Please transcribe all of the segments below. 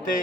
ఎవరైతే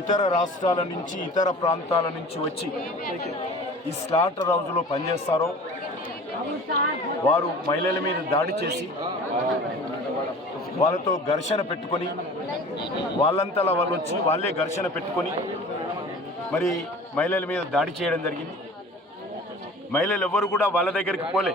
ఇతర రాష్ట్రాల నుంచి ఇతర ప్రాంతాల నుంచి వచ్చి ఈ స్లాటర్ హౌజ్లో పనిచేస్తారో వారు మహిళల మీద దాడి చేసి వాళ్ళతో ఘర్షణ పెట్టుకొని వాళ్ళంతలా వాళ్ళు వచ్చి వాళ్ళే ఘర్షణ పెట్టుకొని మరి మహిళల మీద దాడి చేయడం జరిగింది. మహిళలు ఎవ్వరు కూడా వాళ్ళ దగ్గరికి పోలే.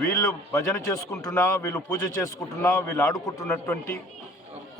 వీళ్ళు భజన చేసుకుంటున్నా వీళ్ళు పూజ చేసుకుంటున్నా వీళ్ళు ఆడుకుంటున్నటువంటి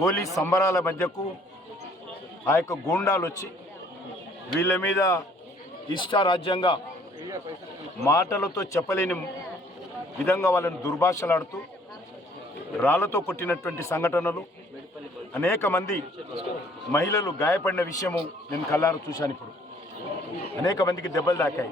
హోలీ సంబరాల మధ్యకు ఆ యొక్క గూండాలు వచ్చి వీళ్ళ మీద ఇష్టారాజ్యంగా మాటలతో చెప్పలేని విధంగా వాళ్ళని దుర్భాషలాడుతూ రాళ్ళతో కొట్టినటువంటి సంఘటనలు అనేక మంది మహిళలు గాయపడిన విషయము నేను కళ్ళారు చూశాను ఇప్పుడు. అనేక మందికి దెబ్బలు తాకాయి.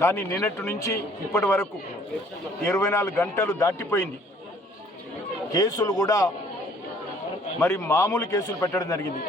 కానీ నిన్నటి నుంచి ఇప్పటి వరకు ఇరవై నాలుగు గంటలు దాటిపోయింది. కేసులు కూడా మరి మామూలు కేసులు పెట్టడం జరిగింది.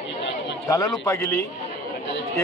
తలలు పగిలి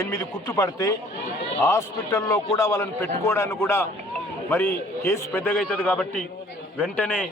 ఎనిమిది కుట్టు పడితే హాస్పిటల్లో కూడా వాళ్ళని పెట్టుకోవడానికి కూడా మరి కేసు పెద్దగా అవుతుంది కాబట్టి వెంటనే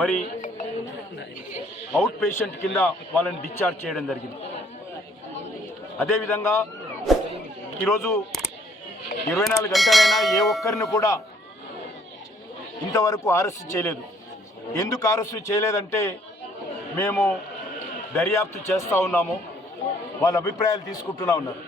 మరి అవుట్ పేషెంట్ కింద వాళ్ళని డిశ్చార్జ్ చేయడం జరిగింది. అదేవిధంగా ఈరోజు ఇరవై నాలుగు గంటలైనా ఏ ఒక్కరిని కూడా ఇంతవరకు అరెస్ట్ చేయలేదు. ఎందుకు అరెస్ట్ చేయలేదంటే మేము దర్యాప్తు చేస్తూ ఉన్నాము. వాళ్ళ అభిప్రాయాలు తీసుకుంటున్నా ఉన్నారు.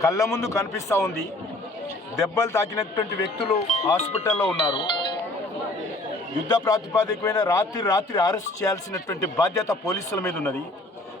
కళ్ళ ముందు కనిపిస్తూ ఉంది. దెబ్బలు తాకినటువంటి వ్యక్తులు హాస్పిటల్లో ఉన్నారు. యుద్ధ ప్రాతిపాదికమైన రాత్రి రాత్రి అరెస్ట్ చేయాల్సినటువంటి బాధ్యత పోలీసుల మీద ఉన్నది.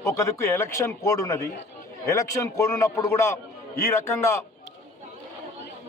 ఒక దిక్కు ఎలక్షన్ కోడ్ ఉన్నది. ఎలక్షన్ కోడ్ ఉన్నప్పుడు కూడా ఈ రకంగా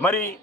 మరి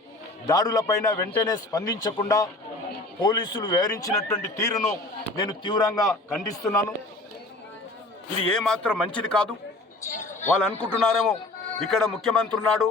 దాడులపైన వెంటనే స్పందించకుండా పోలీసులు వివరించినటువంటి తీరును నేను తీవ్రంగా ఖండిస్తున్నాను. ఇది ఏమాత్రం మంచిది కాదు. వాళ్ళు అనుకుంటున్నారేమో ఇక్కడ ముఖ్యమంత్రి ఉన్నాడు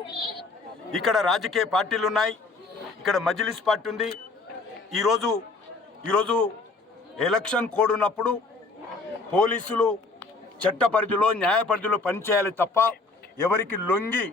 ఇక్కడ రాజకీయ పార్టీలు ఉన్నాయి ఇక్కడ మజిలిస్ పార్టీ ఉంది. ఈరోజు ఈరోజు ఎలక్షన్ కోడ్ ఉన్నప్పుడు పోలీసులు చట్ట పరిధిలో న్యాయ పరిధిలో పనిచేయాలి తప్ప ఎవరికి లొంగి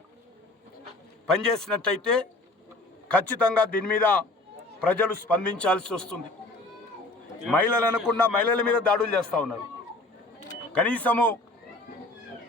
పనిచేసినట్టయితే ఖచ్చితంగా దీని మీద ప్రజలు స్పందించాల్సి వస్తుంది. మహిళలు అనుకున్న మహిళల మీద దాడులు చేస్తూ ఉన్నారు. కనీసము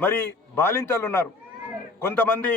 మరి బాలింతలు ఉన్నారు. కొంతమంది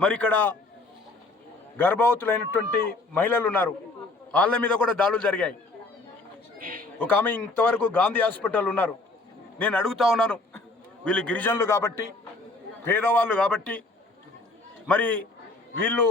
మరి ఇక్కడ గర్భవతులైనటువంటి మహిళలు ఉన్నారు. వాళ్ళ మీద కూడా దాడులు జరిగాయి. ఒక ఆమె ఇంతవరకు గాంధీ హాస్పిటల్ ఉన్నారు. నేను అడుగుతా ఉన్నాను. వీళ్ళు గిరిజనులు కాబట్టి పేదవాళ్ళు కాబట్టి మరి వీళ్ళు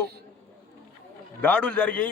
దాడులు జరిగి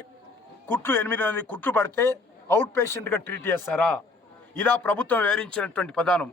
కుట్లు ఎనిమిది మంది కుట్లు పడితే అవుట్ పేషెంట్గా ట్రీట్ చేస్తారా? ఇదా ప్రభుత్వం వివరించినటువంటి ప్రధానం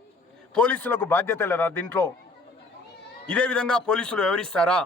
పోలీసులకు బాధ్యత లేదా దీంట్లో? ఇదే విధంగా పోలీసులు వివరిస్తారా?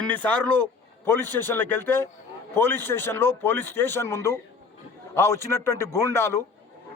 ఇన్నిసార్లు పోలీస్ స్టేషన్లకు వెళ్తే పోలీస్ స్టేషన్లో పోలీస్ స్టేషన్ ముందు ఆ వచ్చినటువంటి గూండాలు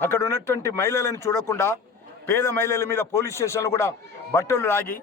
అక్కడ ఉన్నటువంటి మహిళలను చూడకుండా పేద మహిళల మీద పోలీస్ స్టేషన్లో కూడా బట్టలు రాగి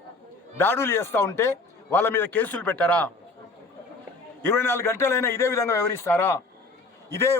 దాడులు చేస్తూ ఉంటే వాళ్ళ మీద కేసులు పెట్టారా? ఇరవై నాలుగు గంటలైనా ఇదే విధంగా వివరిస్తారా ఇదే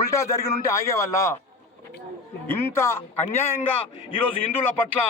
ఉల్టా జరిగి ఉంటే ఆగేవాళ్ళ ఇంత అన్యాయంగా ఈరోజు హిందువుల పట్ల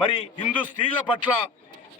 మరి హిందూ స్త్రీల పట్ల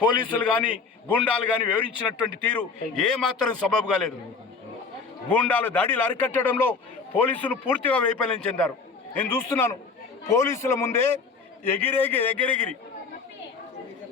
పోలీసులు కానీ గూండాలు కానీ వివరించినటువంటి తీరు ఏమాత్రం సబబు కాలేదు. గూండాలు దాడిలు అరికట్టడంలో పోలీసులు పూర్తిగా వైఫల్యం చెందారు. నేను చూస్తున్నాను పోలీసుల ముందే ఎగిరెగి ఎగిరెగిరి.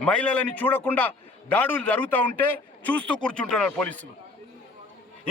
మహిళలని చూడకుండా దాడులు జరుగుతూ ఉంటే చూస్తూ కూర్చుంటున్నారు పోలీసులు.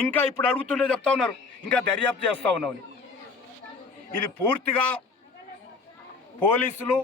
ఇంకా ఇప్పుడు అడుగుతుంటే చెప్తా ఉన్నారు. ఇంకా దర్యాప్తు చేస్తా ఉన్నామని ఇది పూర్తిగా పోలీసులు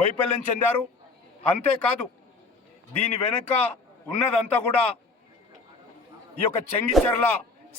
వైఫల్యం చెందారు. అంతేకాదు దీని వెనుక ఉన్నదంతా కూడా ఈ యొక్క చెంగిచెర్ల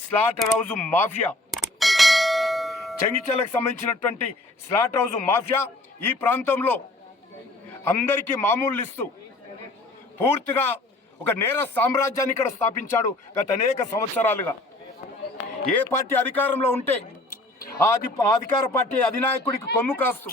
స్లాటర్ హౌజ్ మాఫియా. చెంగిచెర్లకు సంబంధించినటువంటి స్లాటర్ హౌజ్ మాఫియా ఈ ప్రాంతంలో అందరికీ మామూలు ఇస్తూ పూర్తిగా ఒక నేర సామ్రాజ్యాన్ని ఇక్కడ స్థాపించాడు గత అనేక సంవత్సరాలుగా. ఏ పార్టీ అధికారంలో ఉంటే ఆ అధి అధికార పార్టీ అధినాయకుడికి కొమ్ము కాస్తూ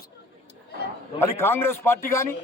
అది కాంగ్రెస్ పార్టీ కానీ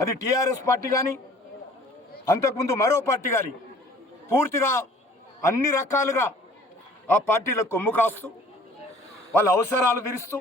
అది టీఆర్ఎస్ పార్టీ కానీ అంతకుముందు మరో పార్టీ కానీ పూర్తిగా అన్ని రకాలుగా ఆ పార్టీలకు కొమ్ము కాస్తూ వాళ్ళ అవసరాలు తీరుస్తూ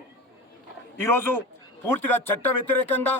ఈరోజు పూర్తిగా చట్ట వ్యతిరేకంగా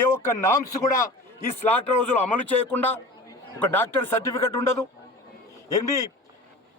ఏ ఒక్క నామ్స్ కూడా ఈ స్లాటర్ రోజులు అమలు చేయకుండా ఒక డాక్టర్ సర్టిఫికెట్ ఉండదు. ఎన్ని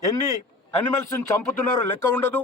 ఎన్ని అనిమల్స్ని చంపుతున్నారో లెక్క ఉండదు.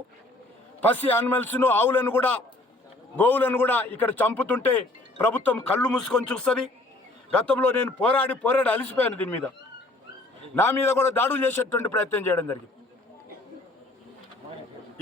పసి యానిమల్స్ను ఆవులను కూడా గోవులను కూడా ఇక్కడ చంపుతుంటే ప్రభుత్వం కళ్ళు మూసుకొని చూస్తుంది. గతంలో నేను పోరాడి పోరాడి అలిసిపోయాను దీని మీద. నా మీద కూడా దాడులు చేసేటువంటి ప్రయత్నం చేయడం జరిగింది.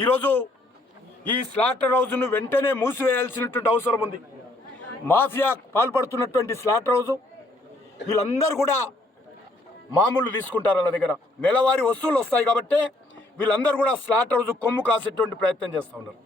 ఈరోజు ఈ స్లాటర్ హౌస్ను వెంటనే మూసివేయాల్సినటువంటి అవసరం ఉంది. మాఫియా పాల్పడుతున్నటువంటి స్లాట్ రోజు వీళ్ళందరూ కూడా మామూలు తీసుకుంటారు వాళ్ళ దగ్గర. నెలవారీ వస్తువులు వస్తాయి కాబట్టి వీళ్ళందరూ కూడా స్లాట్ రోజు కొమ్ము కాసేటువంటి ప్రయత్నం చేస్తూ ఉన్నారు.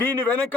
దీని వెనుక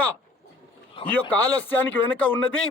ఈ యొక్క ఆలస్యానికి వెనుక ఉన్నది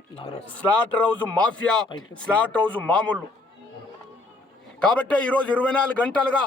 స్లాట్ రోజు మాఫియా స్లాట్ రోజు మామూలు. కాబట్టే ఈరోజు ఇరవై నాలుగు గంటలుగా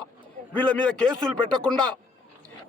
వీళ్ళ మీద కేసులు పెట్టకుండా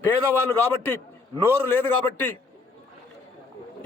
పేదవాళ్ళు కాబట్టి నోరు లేదు కాబట్టి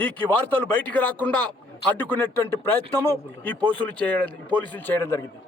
ఈ వార్తలు బయటికి రాకుండా అడ్డుకునేటువంటి ప్రయత్నము ఈ పోలీసులు చేయడం ఈ పోలీసులు చేయడం జరిగింది.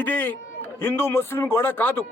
ఇది హిందూ ముస్లిం కూడా కాదు.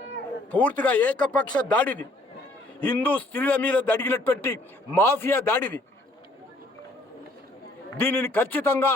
పూర్తిగా ఏకపక్ష దాడిది. హిందూ స్త్రీల మీద దడిగినటువంటి మాఫియా దాడిది. దీనిని ఖచ్చితంగా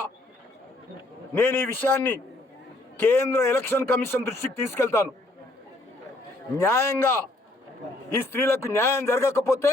నేను ఈ విషయాన్ని కేంద్ర ఎలక్షన్ కమిషన్ దృష్టికి తీసుకెళ్తాను. న్యాయంగా ఈ స్త్రీలకు న్యాయం జరగకపోతే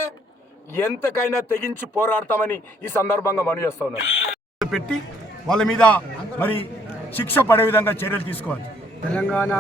ఎంతకైనా తెగించి పోరాడతామని ఈ సందర్భంగా మనవి చేస్తా ఉన్నాను. పెట్టి వాళ్ళ మీద మరి శిక్ష పడే విధంగా చర్యలు తీసుకోవాలి. తెలంగాణ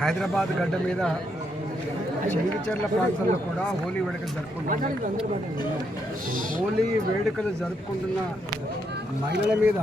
హైదరాబాద్ గడ్డ మీద చెంగిచెర్ల ప్రాంతంలో కూడా హోలీ వేడుకలు జరుపుకుంటున్నారు హోలీ వేడుకలు జరుపుకుంటున్న మహిళల మీద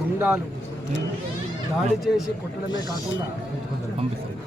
గుండాలు దాడి చేసి కొట్టడమే కాకుండా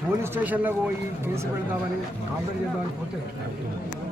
పోలీస్ స్టేషన్లో పోయి కేసు పెడదామని కాంప్లైంట్ చేద్దామని పోతే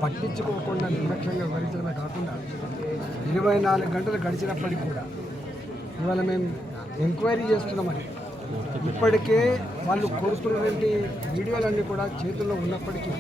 పట్టించుకోకుండా నిర్లక్ష్యంగా వివరించడమే కాకుండా ఇరవై నాలుగు గంటలు గడిచినప్పటికీ కూడా ఇవాళ మేము ఎంక్వైరీ చేస్తున్నామని ఇప్పటికే వాళ్ళు కోరుతున్నటువంటి వీడియోలన్నీ కూడా చేతుల్లో ఉన్నప్పటికీ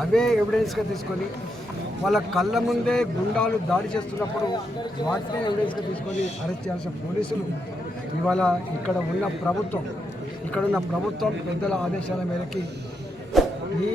అవే ఎవిడెన్స్గా తీసుకొని వాళ్ళ కళ్ళ ముందే గుండాలు దాడి చేస్తున్నప్పుడు వాటిని ఎవిడెన్స్గా తీసుకొని అరెస్ట్ చేయాల్సిన పోలీసులు ఇవాళ ఇక్కడ ఉన్న ప్రభుత్వం ఇక్కడ ఉన్న ప్రభుత్వం పెద్దల ఆదేశాల మేరకి ఈ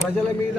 ప్రజల మీద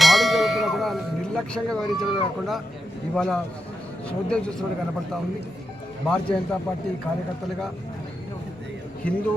దాడి జరుగుతున్నా కూడా నిర్లక్ష్యంగా వివరించడం కాకుండా ఇవాళ చోద్యం చూస్తున్నట్టు కనపడతా ఉంది. భారతీయ జనతా పార్టీ కార్యకర్తలుగా హిందూ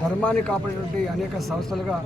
ధర్మాన్ని కాపాడేటువంటి అనేక సంస్థలుగా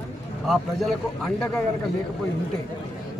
ఆ ప్రజలకు అండగా కనుక లేకపోయి ఉంటే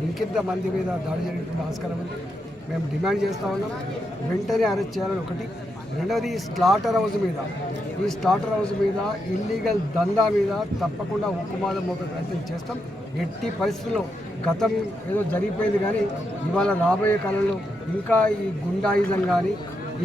ఇంకింత మంది మీద దాడి జరిగినటువంటి ఆస్కారం ఉంది. మేము డిమాండ్ చేస్తూ ఉన్నాం. వెంటనే అరెస్ట్ చేయాలని ఒకటి. రెండవది ఈ స్లాటర్ హౌస్ మీద ఈ స్లాటర్ హౌస్ మీద ఇల్లీగల్ దందా మీద తప్పకుండా ఉక్కుమాదం ఒక ప్రయత్నం చేస్తాం. ఎట్టి పరిస్థితుల్లో గతం ఏదో జరిగిపోయింది కానీ ఇవాళ రాబోయే కాలంలో ఇంకా ఈ గుండాయిజం కానీ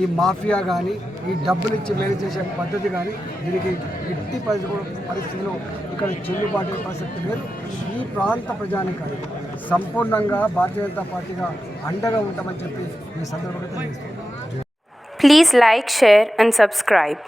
ఈ మాఫియా కానీ ఈ డబ్బులు ఇచ్చి మేనేజ్ చేసే పద్ధతి కానీ దీనికి ఎట్టి పరిస్థితిలో ఇక్కడ చెల్లుబాటు పరిస్థితి లేదు ఈ ప్రాంత ప్రజానికాన్ని సంపూర్ణంగా భారతీయ జనతా పార్టీగా అండగా ఉంటామని చెప్పి ఈ సందర్భంగా please like share and subscribe.